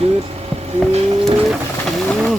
จืดจืดอืม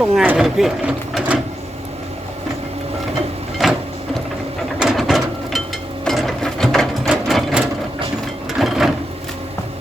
ลงง่ายเลยพี่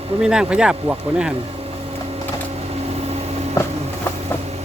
ก็มีนางพญาปวกคนนี้หัน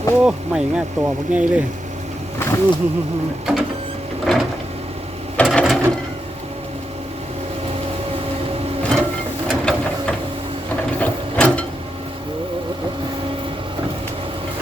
โอ้ไม่ง่ายตัวพวกไงเลยอื้อหือหือหือ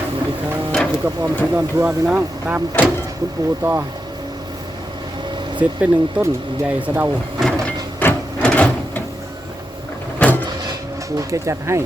สวัสดีครับอยู่กับ อนทัวพี่น้อง ตามคุณปู่ต่อ เสร็จเป็นหนึ่งต้นใหญ่สะเดาปู่แกจัดให้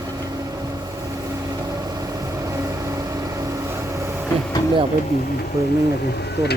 แล้วไปดีเพิงนึงนะพี่ต้น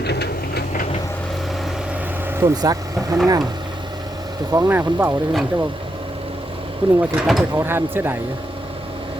ต้นซักมันงามเจ้าของหน้าคนเบาเลยพี่น้องจ้าว่าผู้หนึ่งว่าถือตัดไปเผาทานเสียดาย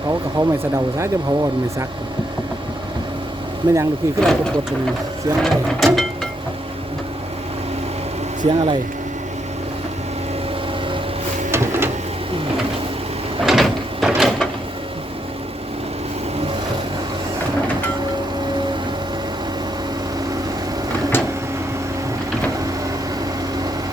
เขากับเขาไม่สะเดาซะจะเผาอ่อนไม่ซัก ไม่ยังดูพี่ขึ้นไปกดเป็นเสียงอะไร เสียงอะไร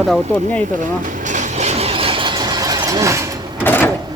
ะเดาต้นใหญ่ตัวเนาะ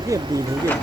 เรียบดีเลยเรียบ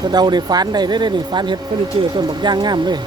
สะเดาได้ฟานได้ได้ได้นี่ฟานเห็ดเฟอร์นิเจอร์ต้นบักย่างงามเลย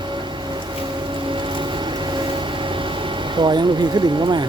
ต่อยังลูกพี่ขึ้นดึงก็มา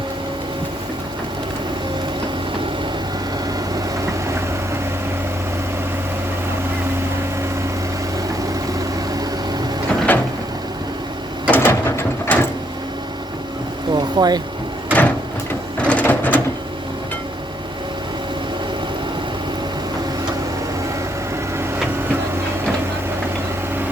คอย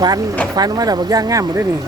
ฟานฟานมาแบบบักย่างง่ามหมดเลยนี่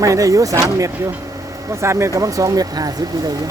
ไม่ได้อยู่สามเม็ดอยู่ ว่าสามเม็ดกับบางสองเม็ดห้าสิบนี่ได้อยู่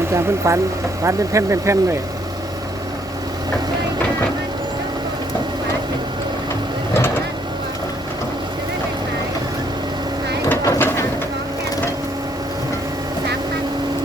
อาจารย์เพิ่นฟันฟันเป็นแผ่นเป็นแผ่นเลย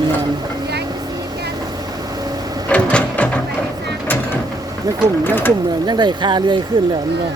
เมียนยังคุ้มยังคุ้มเลยยังได้ค่าเรือยขึ้นแล้วมันก็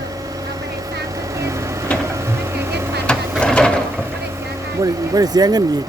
บ่ได้บ่ได้เสียเงินอีก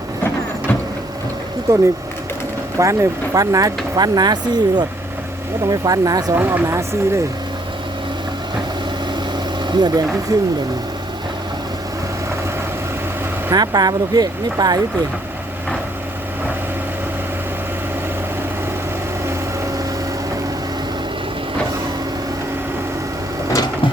ที่ตัวนี้ฟันเนี่ยฟันหนาฟันหนาซี่รถก็ต้องไปฟันหนาสองเอาหนาซี่เลยเนื้อแดงครึ่งๆเลยนี่หาปลาไปดูพี่นี่ปลาอยู่ติ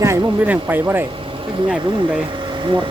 อยากง่ายมุมนี้แห่งไปบ่ได้ก็ง่ายไปมุมใดหมด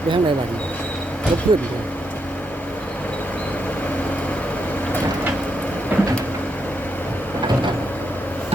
ไปทางใดบ้างลบขึ้นเลย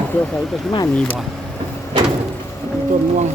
เพื่อใส่ไปที่มามีบ่ต้ นม่วง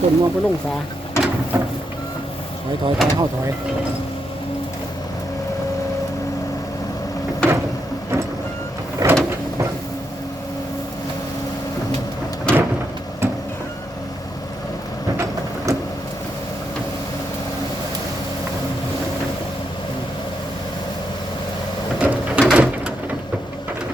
ต้นม่วงไปลงสาถอยถอยถอยเข้าถอย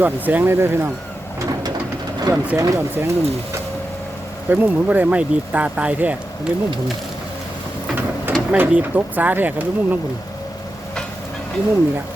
ยอนแสงเลยด้อพี่น้อง ย้อนแสงย้อนแสงมุมนี้ไปมุมผมไม่ได้ไม่ดีตาตายแท้ไปมุมผมไม่ดีตกสาแท้กันไปมุมทั้งผมที่มุมนี่แหละ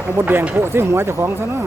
เอาบดแดงโพะที่หัวเจ้าของซะเนาะ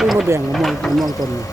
นี่มดแดงมะม่วงมะม่วงต้นนี่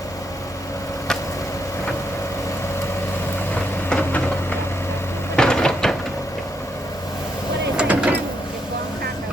ก็ได้ใส่ย่างเก็บกองข้างเรา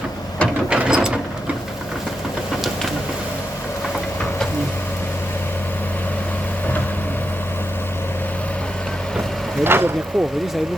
เดี๋ยวนี้รถเนี่ยโค้ไปที่ใส่บุ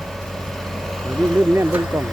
เดี๋ยวนี้ลืมแนมเบนกล่อง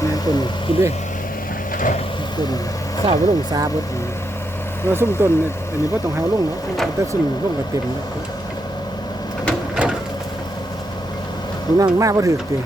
แม่ต้นคุณด้วย ต้นทราวลงซาบดเราซุ่มต้นอันนี้ก็ต้องให้เอาลงเนาะเอาแต่ซุ่มลงก็เต็มแล้วลุงนั่งมาบ่ถือติ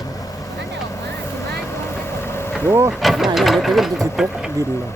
อันเดี๋ยวออกมาที่บ้านที่โอ้อย่างตัวเล่นตัวสิตกดินเลย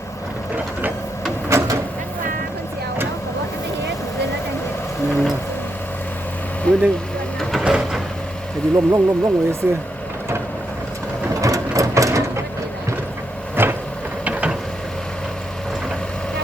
ท่านว่าเพิ่นสิเอาแล้วก็ว่าท่านได้เฮ็ดเดือนละจังเฮ็ดนี่เนาะมือหนึงจะอยู่ล่มลงล่มลงไว้ซื้อ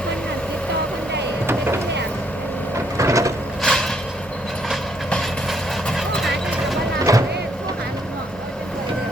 เพิ่นหันติดต่อเพิ่นได้ได้ที่เนี่ยโทรหาเจ้าว่าลาเด้โทรหาน้องเราจะเคยเด้อ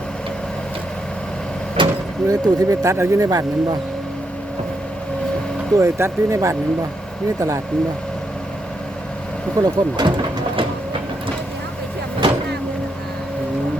มือ ตู้ที่ไปตัดเอาอยู่ในบ้านนั่นบ่ตู้ไอ้ตัดอยู่ในบ้านนั่นบ่อยู่ในตลาดนั่นบ่ทุกคนละคนเอาไปเชื่อมเบิ่งหน้าเพิ่นน่ะอืม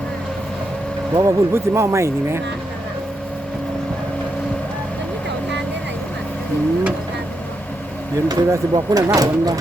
บอกว่าพุ่นผู้สิเมาใหม่นี่แหมร้านตลาดแล้วมีเจ้าทานได้หลายส่วนอืมทานเดี๋ยวคือว่าสิบอกคนนั้นว่ามันบ่ว่า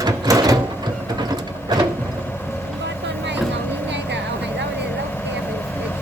ต้นไม้เงายิ่งใหญ่ก็เอาให้เราเลยแล้วแกไป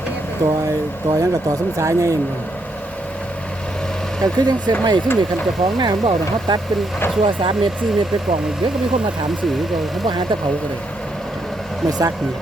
แกไปตัวไอ้ตัวหยังกับตัวสมสายไงนี่ ก็คือจังเสียใหม่ที่นี่คันจะฟ้าของหน้าผมบอกนะเขาตัดเป็นชัวสามเมตรสี่เมตรไปกล่องเดี๋ยวก็มีคนมาถามสื่อเขาเขาบอกหาต่เผาก็เลยไม่ซักนี่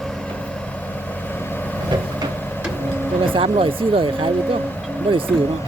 ตัวสามร้อยสี่ร้อยขายไปตัวไม่ได้ซื้อเนาะ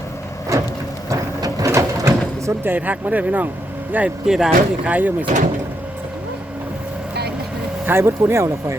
สนใจทักมาได้พี่น้องย่ายเจดาแล้วสิขายอยู่ไม่ซักขายเบดปูแนวละคอย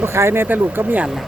ลูกขายในต่ลูกก็มีอันนะ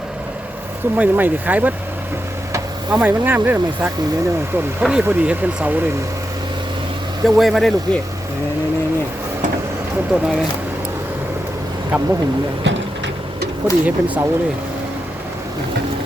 ซุ่มไม่ไม่ที่ขายบด เอาใหม่มันงามได้อไม่ซักนี่เนี่ยเนี่ยต้นพอดีพอดีเห็ดเป็นเสาเลยจะเวมาได้ลูกพี่นี่นี่นี่ต้นต้นอะไรเนี่ยกำบ่หุ่มเลยพอดีเห็ดเป็นเสาเลย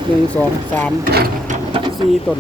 หนึ่งสองสามสี่ต้น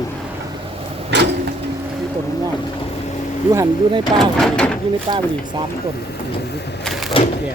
สี่ต้นงามอยู่หันอยู่ในป่าอยู่ในป่าไปอีกสามต้นแก่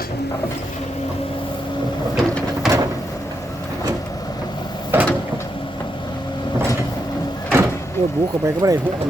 โอ้บุกเข้าไปก็ไม่ได้หุบอัน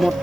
หมด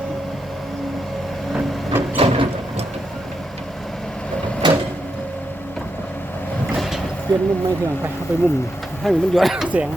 เปลี่ยนมุมไม่เถื่อนไปเอาไปมุมให้มันย้อนแสง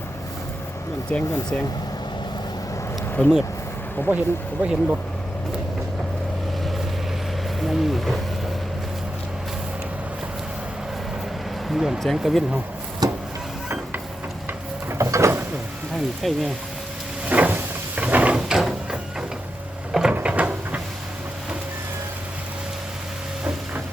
ย้อนแสงย้อนแสงไปมืดผมก็เห็นผมก็เห็นรถนั่นย้อนแสงตะวินเขาเออ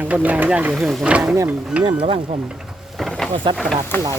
างางบนย่างย่างเดี๋ยวเหื่องบนยางเนี่ยมเนี่ยมระวังผมก็ซัดกระดาษกันหลาย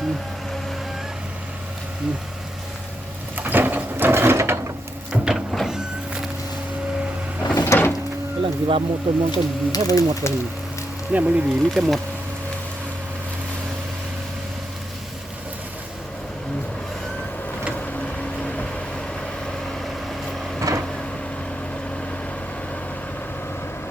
อืมอืมกำลังที่ว่าหมดต้นมงต้นดีแค่ไปหมดเลยเนี่ยมันดีมีแต่หมด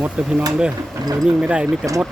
มดเด้อพี่น้องเด้ออยู่นิ่งไม่ได้มีแต่มด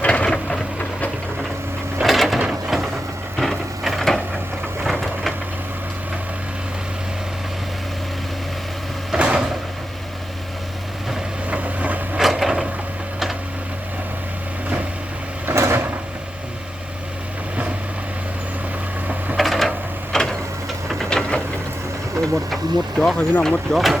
ห มดจอครับพี่น้องหมดจอครับ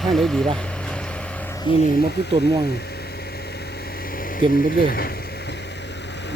ทางไหนดีป่ะนี่นี่มดที่ต้นม่วงเต็มไปเลย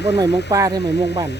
บนไม้มองป้าได้ไหมมองบ้าน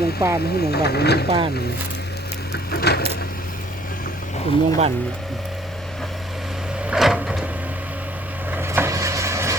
มองป้าไม่ให้มองบ้านมองป้านเป็นมองบ้าน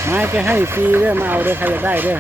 ไม้แกให้ฟรีเด้อมาเอาเด้อใครอยากได้เด้อ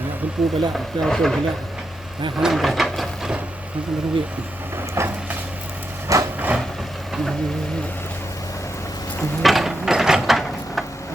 เนี่ยคุณ ปูไปแล้วไปเอาต้นไปแล้วนะเขานั่งไปเขานั่งไปทุกที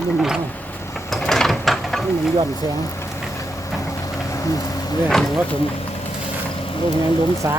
มันมีห้องนี่มันย้อนแสงอืมเรื่องของวัตถุโรงงานลมสา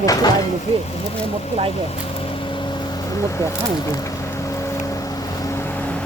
หมดกลายหมดพี่หมดหมดกลายเลยหมดแปดข้างจริง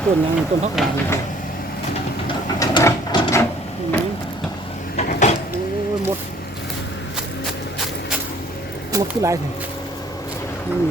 ต้นยังต้นพักหลังจริงอืมโอ้ยหมดหมดกลายเลยอืม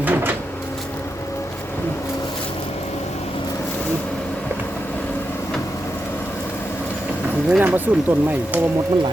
ถึงจะยังมาสุ่นต้นไม้เพราะว่าหมดมันไหล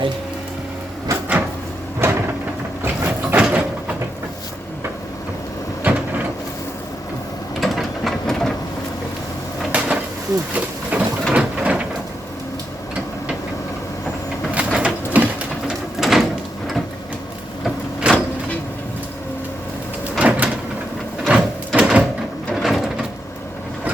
าย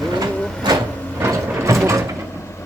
อืมโอ้หมด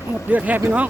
หมดเยอะแท้พี่น้อง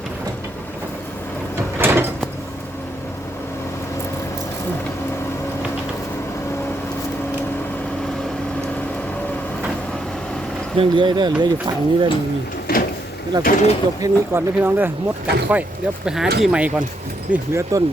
ยังเหลือเด้อเหลืออยู่ฝั่งนี้เด้อนี่นี่เราคลิปนี้จบแค่นี้ก่อนนะพี่น้องเด้อมดกัดค่อยเดี๋ยวไปหาที่ใหม่ก่อนนี่เหลือต้น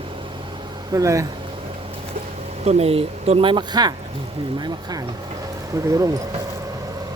ต้นอะไรต้นในต้นไม้มะค่านี่ไม้มะค่านี่มันก็จะร่ง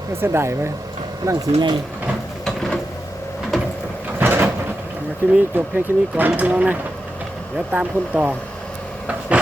ก็เสียดายไปร่งสีไงคลิปนี้จบเพียงแค่นี้ก่อนนะพี่น้องนะเดี๋ยวตามคนต่อ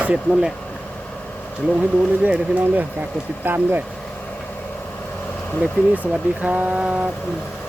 เสร็จนั่นแหละจะลงให้ดูเรื่อยๆนะพี่น้องเด้อฝากกดติดตามด้วย เลยที่นี้สวัสดีครับ